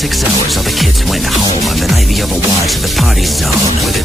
Six hours, all the kids went home. On the night the other watch of the party zone. With a